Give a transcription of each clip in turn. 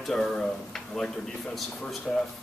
liked our, uh, I liked our defense the first half.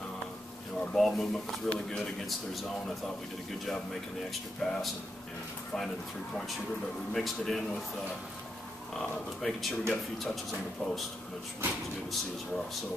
Uh, You know, our ball movement was really good against their zone. I thought we did a good job of making the extra pass and and finding the three-point shooter, but we mixed it in with, uh, uh, making sure we got a few touches on the post, which which was good to see as well. So,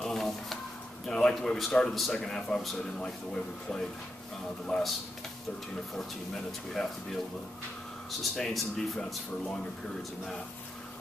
um, you know, I liked the way we started the second half. Obviously, I didn't like the way we played uh, the last 13 or 14 minutes. We have to be able to sustain some defense for longer periods than that.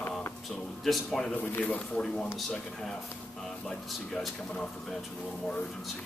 Um, So disappointed that we gave up 41 the second half. Uh, I'd like to see guys coming off the bench with a little more urgency.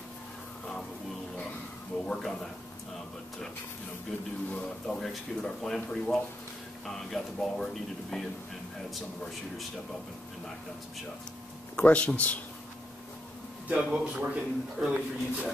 Um, But we'll, um, we'll work on that. Uh, But, uh, you know, good to, uh, thought we executed our plan pretty well. Uh, Got the ball where it needed to be and and had some of our shooters step up and and knock down some shots. Questions? Doug, what was working early for you today?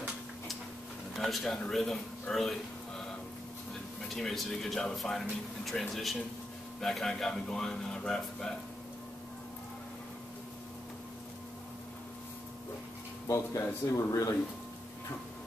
I just got in a rhythm early. Um, My teammates did a good job of finding me in transition. That kind of got me going uh, right off the bat. both guys, they were really,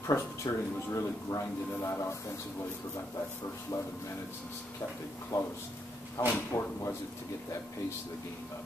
Presbyterian was really grinding it out offensively for about that first 11 minutes and kept it close. How important was it to get that pace of the game up?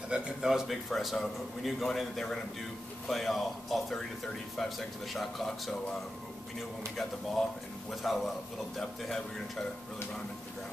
Yeah, that, that was big for us. Uh, we knew going in that they were going to do play all, all 30 to 35 seconds of the shot clock. So uh, we knew when we got the ball and with how uh, little depth they had, we were going to try to really run them into the ground.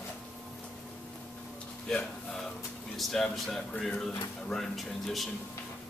Yeah, uh, we established that pretty early, uh, running transition.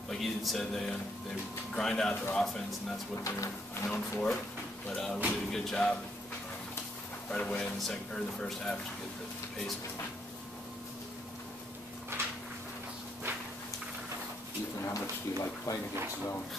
Like Ethan said, they, uh, they grind out their offense, and that's what they're uh, known for. But uh, we did a good job um, right away in the second or the first half to get the pace moving. Ethan, how much do you like playing against zone?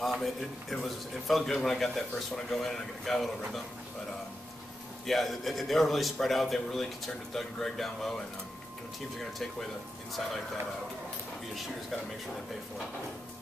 Um, it, it, it was it felt good when I got that first one to go in and I got a little rhythm. But um, yeah, they, they were really spread out. They were really concerned with Doug and Greg down low, and um, teams are going to take away the inside like that, uh, we as shooters got to make sure they pay for it.